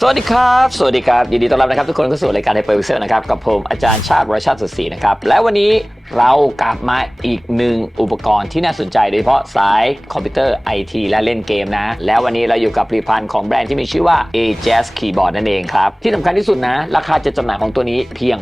สวัสดีครับ สวัสดีครับยินดีต้อนรับนะครับทุกคนเข้าสู่รายการไฮเปอร์วิเซลนะครับกับผมอาจารย์ชาติวรชาติสุศรีนะครับและวันนี้เรากลับมาอีกหนึ่งอุปกรณ์ที่น่าสนใจโดยเฉพาะสายคอมพิวเตอร์ไอทีและเล่นเกมนะ แล้ววันนี้เราอยู่กับผลิตภัณฑ์ของแบรนด์ที่มีชื่อว่า a j a z Keyboard นั่นเองครับ ที่สำคัญที่สุดนะ ราคาจะจำหน่ายของตัวนี้เพียง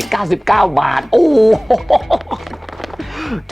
899 บาท โอ้โห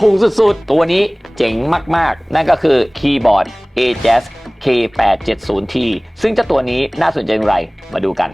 ถูกสุดๆ ตัวนี้เจ๋งมากๆ นั่นก็คือคีย์บอร์ด a j a z K870T ซึ่งเจ้าตัวนี้น่าสนใจอย่างไรมาดูกัน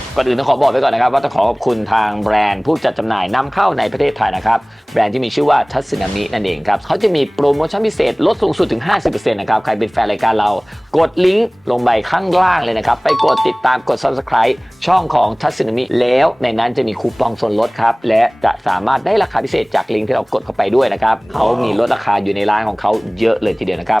อนอื่นต้องขอบอกไว้ก่อนนะครับ ว่าต้องขอขอบคุณทางแบรนด์ผู้จัดจำหน่ายนำเข้าในประเทศไทยนะครับ แบรนด์ที่มีชื่อว่าทัศนามินั่นเองครับเขาจะมีโปรโมชั่นพิเศษลดสูงสุดถึง 50%นะครับ ใครเป็นแฟนรายการเรา กดลิงก์ลงไปข้างล่างเลยนะครับ ไปกดติดตามกด subscribe ช่องของทัศนามิแล้วในนั้นจะมีคูปองส่วนลดครับและจะสามารถได้ราคาพิเศษจากลิงก์ที่เรากดเข้าไปด้วยนะครับเขามีลดราคาอยู่ในร้านของเขาเยอะเลยทีเดียวนะครับ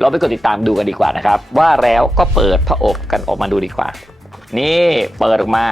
เราไปกดติดตามดูกันดีกว่านะครับว่าแล้วก็เปิดพระอบกันออกมาดูดีกว่า นี่เปิดออกมา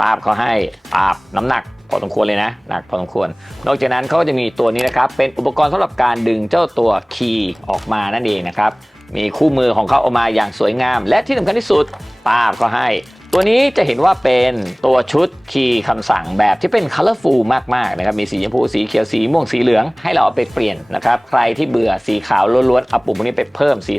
ปาบเขาให้ปาบน้ำหนักพอสมควรเลยนะหนักพอสมควร นอกจากนั้นเขาก็จะมีตัวนี้นะครับ เป็นอุปกรณ์สำหรับการดึงเจ้าตัวคีย์ออกมานั่นเองนะครับ มีคู่มือของเขาออกมาอย่างสวยงาม และที่สำคัญที่สุดปาบเขาให้ ตัวนี้จะเห็นว่าเป็นตัวชุดคีย์คำสั่งแบบที่เป็น colorful มากๆนะครับ มีสีชมพูสีเขียวสีม่วงสีเหลืองให้เราเอาไปเปลี่ยนนะครับ ใครที่เบื่อสีขาวล้วนๆเอาปุ่มพวกนี้ไปเพิ่มสี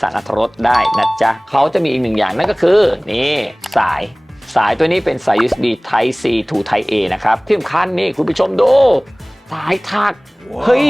สันอรรถรสได้นะจ๊ะเขาจะมีอีกหนึ่งอย่างนั่นก็คือ นี่สายสายตัวนี้เป็นสาย USB Type C to Type A นะครับที่สำคัญนี่คุณผู้ชมดูสายถัก เฮ้ย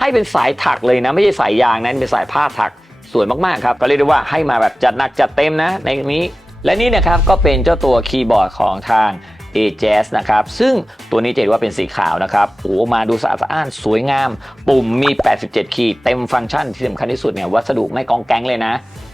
ให้เป็นสายถักเลยนะ ไม่ใช่สายยางนะนี่เป็นสายผ้าถักสวยมากๆครับ ก็เรียกได้ว่าให้มาแบบจัดหนักจัดเต็มนะ ในนี้ และนี่นะครับก็เป็นเจ้าตัวคีย์บอร์ดของทาง a j a z นะครับ ซึ่งตัวนี้จะเห็นว่าเป็นสีขาวนะครับโอ้มาดูสะอาดสะอ้านสวยงาม ปุ่มมี 87 คีย์เต็มฟังก์ชันที่สำคัญที่สุดเนี่ยวัสดุไม่กองแกงเลยนะ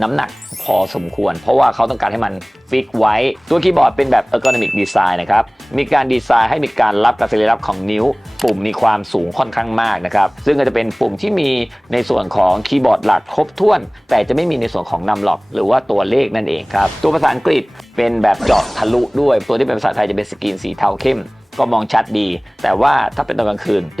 น้ำหนัก พอสมควร เพราะว่าเขาต้องการให้มันฟิกไว้ ตัวคีย์บอร์ดเป็นแบบ ergonomic design นะครับ มีการดีไซน์ให้มีการรับกับสรีระของนิ้ว ปุ่มมีความสูงค่อนข้างมากนะครับ ซึ่งก็จะเป็นปุ่มที่มีในส่วนของคีย์บอร์ดหลักครบถ้วน แต่จะไม่มีในส่วนของนัมล็อก หรือว่าตัวเลขนั่นเองครับ ตัวภาษาอังกฤษเป็นแบบเจาะทะลุด้วย ตัวที่เป็นภาษาไทยจะเป็นสกรีนสีเทาเข้ม ก็มองชัดดี แต่ว่าถ้าเป็นตอนกลางคืน จ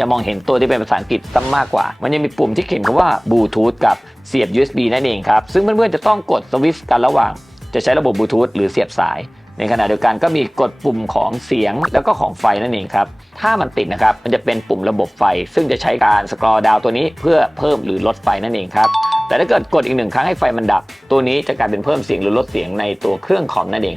ะมองเห็นตัวที่เป็นภาษาอังกฤษซ้ำมากกว่า มันยังมีปุ่มที่เขียนคำว่าบลูทูธกับเสียบ USB นั่นเองครับ ซึ่งเพื่อนๆจะต้องกดสวิตช์กันระหว่าง จะใช้ระบบบลูทูธหรือเสียบสาย ในขณะเดียวกันก็มีกดปุ่มของเสียงแล้วก็ของไฟนั่นเองครับ ถ้ามันติดนะครับ มันจะเป็นปุ่มระบบไฟ ซึ่งจะใช้การสกรอดาวตัวนี้เพื่อเพิ่มหรือลดไฟนั่นเองครับ แต่ถ้าเกิดกดอีกหนึ่งครั้งให้ไฟมันดับ ตัวนี้จะกลายเป็นเพิ่มเสียงหรือลดเสียงในตัวเครื่องคอมนั่นเอง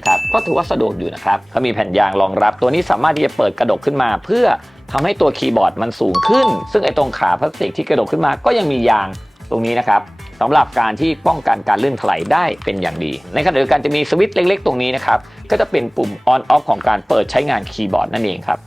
ครับก็ถือว่าสะดวกอยู่นะครับเขามีแผ่นยางรองรับ ตัวนี้สามารถที่จะเปิดกระดกขึ้นมาเพื่อทำให้ตัวคีย์บอร์ดมันสูงขึ้น ซึ่งไอ้ตรงขาพลาสติกที่กระดกขึ้นมาก็ยังมียางตรงนี้นะครับสำหรับการที่ป้องกันการลื่นถลายได้เป็นอย่างดี ในขณะเดียวกันจะมีสวิตช์เล็ก ๆ ตรงนี้นะครับก็จะเป็นปุ่ม on off ของการเปิดใช้งานคีย์บอร์ดนั่นเองครับ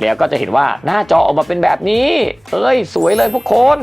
แล้วก็จะเห็นว่าหน้าจอออกมาเป็นแบบนี้ เอ้ย สวยเลยพวกคน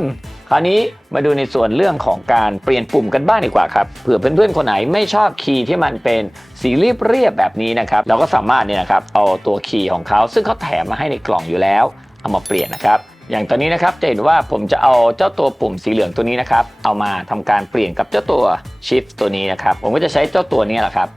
คราวนี้มาดูในส่วนเรื่องของการเปลี่ยนปุ่มกันบ้างดีกว่าครับเผื่อเพื่อนๆคนไหนไม่ชอบคีย์ที่มันเป็นสีเรียบแบบนี้นะครับเราก็สามารถเนี่ยนะครับเอาตัวคีย์ของเขาซึ่งเขาแถมมาให้ในกล่องอยู่แล้วเอามาเปลี่ยนนะครับอย่างตอนนี้นะครับจะเห็นว่าผมจะเอาเจ้าตัวปุ่มสีเหลืองตัวนี้นะครับเอามาทำการเปลี่ยนกับเจ้าตัว Shift ตัวนี้นะครับผมก็จะใช้เจ้าตัวนี้แหละครับ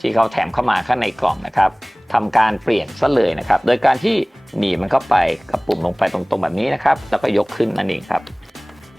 ที่เขาแถมเข้ามาข้างในกล่องนะครับทำการเปลี่ยนซะเลยนะครับโดยการที่หนีมันเข้าไปกับปุ่มลงไปตรงๆแบบนี้นะครับแล้วก็ยกขึ้นนั่นเองครับ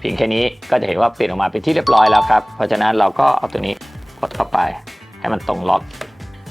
พียงแค่นี้ก็จะเห็นว่าเปลี่ยนออกมาเป็นที่เรียบร้อยแล้วครับ เพราะฉะนั้นเราก็เอาตัวนี้กดเข้าไป ให้มันตรงล็อก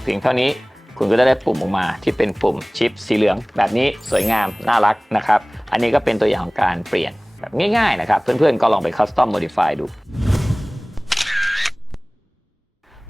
เพียงเท่านี้คุณก็จะได้ปุ่มออกมาที่เป็นปุ่มชิปสีเหลือง แบบนี้สวยงามน่ารักนะครับ อันนี้ก็เป็นตัวอย่างของการเปลี่ยนแบบง่ายๆนะครับ เพื่อนๆก็ลองไปคัสตอมโมดิฟายดู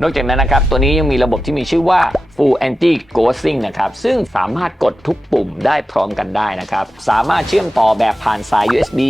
นอกจากนั้นนะครับ ตัวนี้ยังมีระบบที่มีชื่อว่า Full Anti Ghosting นะครับ ซึ่งสามารถกดทุกปุ่มได้พร้อมกันได้นะครับ สามารถเชื่อมต่อแบบผ่านสาย USB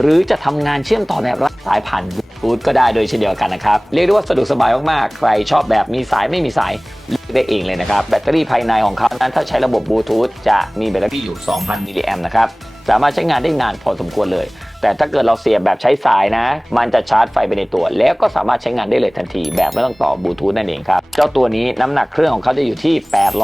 หรือจะทำงานเชื่อมต่อแบบรับสายผ่านบลูทูธก็ได้โดยเช่นเดียวกันนะครับ เรียกได้ว่าสะดวกสบายมากๆ ใครชอบแบบมีสายไม่มีสายเลือกได้เองเลยนะครับ แบตเตอรี่ภายในของเขานั้นถ้าใช้ระบบบลูทูธจะมีแบตเตอรี่อยู่ 2,000 มิลลิแอมป์นะครับ สามารถใช้งานได้นานพอสมควรเลย แต่ถ้าเกิดเราเสียบแบบใช้สายนะ มันจะชาร์จไฟไปในตัว แล้วก็สามารถใช้งานได้เลยทันทีแบบไม่ต้องต่อบลูทูธนั่นเองครับ เจ้าตัวนี้น้ำหนักเครื่องของเขาจะอยู่ที่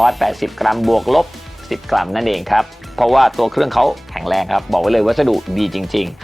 880 กรัมบวกลบ 10 กรัมนั่นเองครับ เพราะว่าตัวเครื่องเขาแข็งแรงครับ บอกไว้เลยวัสดุดีจริง ๆ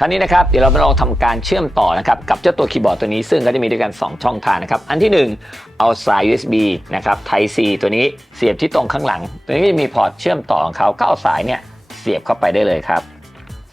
คราวนี้นะครับเดี๋ยวเรามาลองทำการเชื่อมต่อนะครับกับเจ้าตัวคีย์บอร์ดตัวนี้ซึ่งก็จะมีด้วยกัน 2 ช่องทางนะครับ อันที่ 1 เอาสาย USB นะครับ Type C ตัวนี้เสียบที่ตรงข้างหลัง ตัวนี้จะมีพอร์ตเชื่อมต่อของเขาก็เอาสายเนี่ย เสียบเข้าไปได้เลยครับ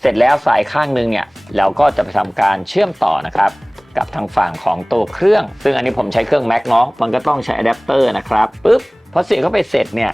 เสร็จแล้วสายข้างหนึงเนี่ยเราก็จะไปทำการเชื่อมต่อนะครับ กับทางฝั่งของตัวเครื่อง ซึ่งอันนี้ผมใช้เครื่อง Mac เนาะมันก็ต้องใช้อะแดปเตอร์นะครับปุ๊บพอเสียบเข้าไปเสร็จเนี่ย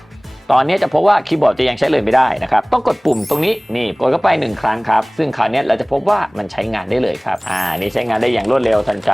ตอนนี้จะพบว่าคีย์บอร์ดจะยังใช้เลยไม่ได้นะครับ ต้องกดปุ่มตรงนี้นี่กดเข้าไป 1 ครั้งครับ ซึ่งคราวนี้เราจะพบว่ามันใช้งานได้เลยครับ อ่า นี่ใช้งานได้อย่างรวดเร็วทันใจ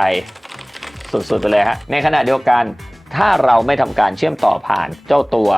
สุดๆไปเลยฮะในขณะเดียวกัน ถ้าเราไม่ทำการเชื่อมต่อผ่านเจ้าตัว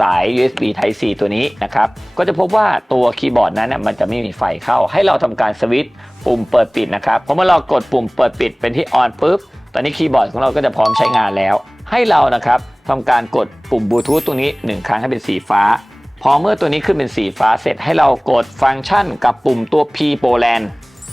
สาย USB Type C ตัวนี้นะครับ ก็จะพบว่าตัวคีย์บอร์ดนั้นนะมันจะไม่มีไฟเข้า ให้เราทำการสวิตช์ปุ่มเปิดปิดนะครับพราะเมื่อเรากดปุ่มเปิดปิดเป็นที่ on ปุ๊บ ตอนนี้คีย์บอร์ดของเราก็จะพร้อมใช้งานแล้ว ให้เรานะครับทำการกดปุ่มบลูทูธตรงนี้ 1 ครั้งให้เป็นสีฟ้า พอเมื่อตัวนี้ขึ้นเป็นสีฟ้าเสร็จให้เรากดฟังก์ชันกับปุ่มตัว P Poland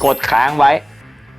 กดค้างไว้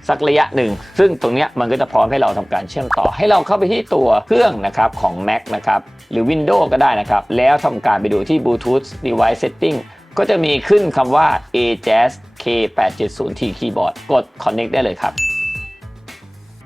สักระยะหนึ่ง ซึ่งตรงนี้มันก็จะพร้อมให้เราทำการเชื่อมต่อให้เราเข้าไปที่ตัวเครื่องนะครับของ Mac นะครับหรือ Windows ก็ได้นะครับ แล้วทำการไปดูที่ Bluetooth Device Setting ก็จะมีขึ้นคำว่า AJAZ K870T Keyboard กด Connect ได้เลยครับ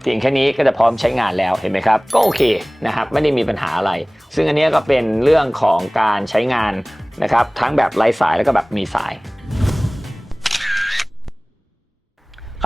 เพียงแค่นี้ก็จะพร้อมใช้งานแล้วเห็นไหมครับ ก็โอเคนะครับไม่ได้มีปัญหาอะไร ซึ่งอันนี้ก็เป็นเรื่องของการใช้งานนะครับทั้งแบบไร้สายแล้วก็แบบมีสาย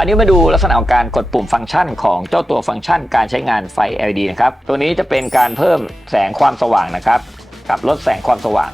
ราวนี้มาดูลักษณะของการกดปุ่มฟังก์ชันของเจ้าตัวฟังก์ชันการใช้งานไฟ LED นะครับ ตัวนี้จะเป็นการเพิ่มแสงความสว่างนะครับ กับลดแสงความสว่าง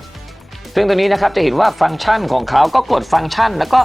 ซึ่งตัวนี้นะครับจะเห็นว่าฟังก์ชันของเขาก็กดฟังก์ชัน แล้วก็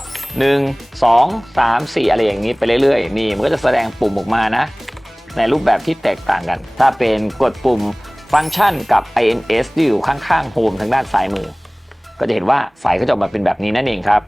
1 2 3 4 อะไรอย่างนี้ไปเรื่อยๆ นี่มันก็จะแสดงปุ่มออกมานะ ในรูปแบบที่แตกต่างกัน ถ้าเป็นกดปุ่มฟังก์ชันกับ INS ที่อยู่ข้างๆโฮมทางด้านซ้ายมือ ก็จะเห็นว่าไฟก็จะออกมาเป็นแบบนี้นั่นเองครับ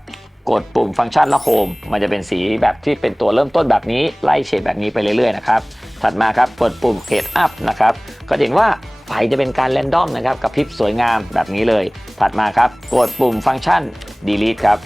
กดปุ่มฟังก์ชันและโฮมมันจะเป็นสีแบบที่เป็นตัวเริ่มต้นแบบนี้ไล่เฉดแบบนี้ไปเรื่อยๆนะครับถัดมาครับกดปุ่มเ a ดอัพนะครับก็เห็นว่าไฟจะเป็นการแรนดอมนะครับกับพริบสวยงามแบบนี้เลย ถัดมาครับกดปุ่มฟังก์ชัน delete ครับ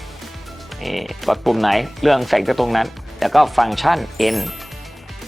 นี่กดปุ่มไหนเรื่องแสงจากตรงนั้น แล้วก็ฟังก์ชัน n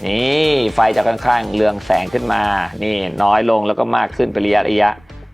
นี่ไฟจะค่อนข้างเรืองแสงขึ้นมา นี่น้อยลงแล้วก็มากขึ้นเป็นระยะระยะ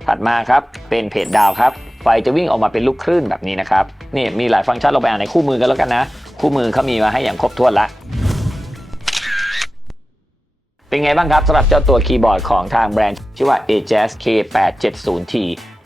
ถัดมาครับเป็นเพจดาวครับ ไฟจะวิ่งออกมาเป็นลูกคลื่นแบบนี้นะครับนี่มีหลายฟังก์ชันเราไปอ่านในคู่มือกันแล้วกันนะ คู่มือเขามีมาให้อย่างครบถ้วนละเป็นไงบ้างครับสำหรับเจ้าตัวคีย์บอร์ดของทางแบรนด์ ชื่อว่า AJAS K870T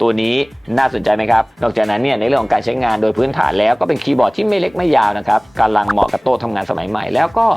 ตัวนี้น่าสนใจไหมครับ นอกจากนั้นเนี่ยในเรื่องของการใช้งานโดยพื้นฐานแล้วก็เป็นคีย์บอร์ดที่ไม่เล็กไม่ยาวนะครับกำลังเหมาะกับโต๊ะทำงานสมัยใหม่ แล้วก็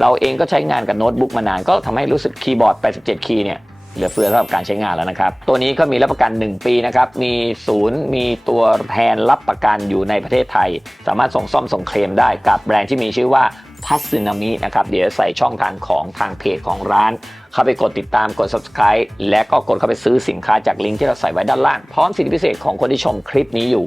เราเองก็ใช้งานกับโน้ตบุ๊กมานานก็ทำให้รู้สึกคีย์บอร์ด 87 คีย์เนี่ย เหลือเฟือสำหรับการใช้งานแล้วนะครับ ตัวนี้ก็มีรับประกัน 1 ปีนะครับ มีศูนย์มีตัวแทนรับประกันอยู่ในประเทศไทย สามารถส่งซ่อมส่งเคลมได้กับแบรนด์ที่มีชื่อว่าทัสซินามินะครับ เดี๋ยวใส่ช่องทางของทางเพจของร้าน เข้าไปกดติดตามกด subscribe และก็กดเข้าไปซื้อสินค้าจากลิงก์ที่เราใส่ไว้ด้านล่าง พร้อมสิทธิพิเศษของคนที่ชมคลิปนี้อยู่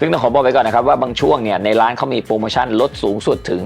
ซึ่งต้องขอบอกไว้ก่อนนะครับว่าบางช่วงเนี่ยในร้านเขามีโปรโมชั่นลดสูงสุดถึง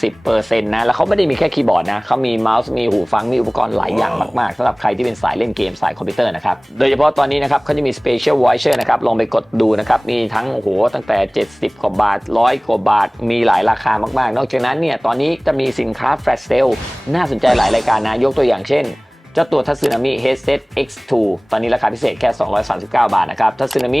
50%นะแล้วเขาไม่ได้มีแค่คีย์บอร์ดนะเขามีเมาส์มีหูฟังมีอุปกรณ์หลายอย่างมากๆสำหรับใครที่เป็นสายเล่นเกมสายคอมพิวเตอร์นะครับโดยเฉพาะตอนนี้นะครับเขาจะมี Special Voucher นะครับลองไปกดดูนะครับมีทั้งโอ้โหตั้งแต่ 70 กว่าบาท 100 กว่าบาท มีหลายราคามากๆ นอกจากนั้นเนี่ยตอนนี้จะมีสินค้า Flash Sale น่าสนใจหลายรายการนะยกตัวอย่างเช่น เจ้าตัวทัศนามิ Headset X2 ตอนนี้ราคาพิเศษแค่ 239 บาทนะครับทัศนามิ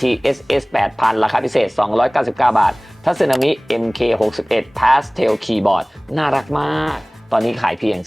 TSS 8000 ราคาพิเศษ 299 บาททัศนามิ MK61 Pastel Keyboard น่ารักมาก ตอนนี้ขายเพียง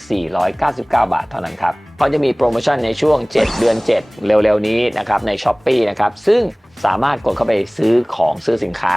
499 บาทเท่านั้นครับเขาจะมีโปรโมชั่นในช่วง 7 เดือน 7 เร็วๆ นี้นะครับใน s h อ p e e นะครับ ซึ่งสามารถกดเข้าไปซื้อของซื้อสินค้า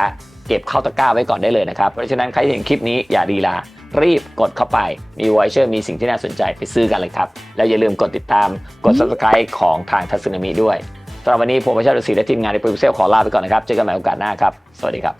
เก็บเข้าตะกร้าไว้ก่อนได้เลยนะครับ เพราะฉะนั้นใครเห็นคลิปนี้อย่าดีลา รีบกดเข้าไป มีไวเชอร์มีสิ่งที่น่าสนใจไปซื้อกันเลยครับ แล้วอย่าลืมกดติดตามกด subscribe ของทางทัศนามิด้วยสำหรับวันนี้ผมประชาชนศรีและทีมงานในโปรดิวเซอร์ขอลาไปก่อนนะครับ เจอกันใหม่โอกาสหน้าครับ สวัสดีครับ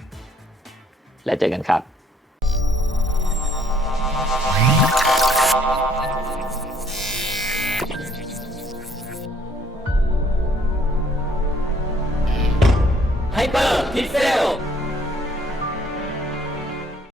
และเจอกันครับ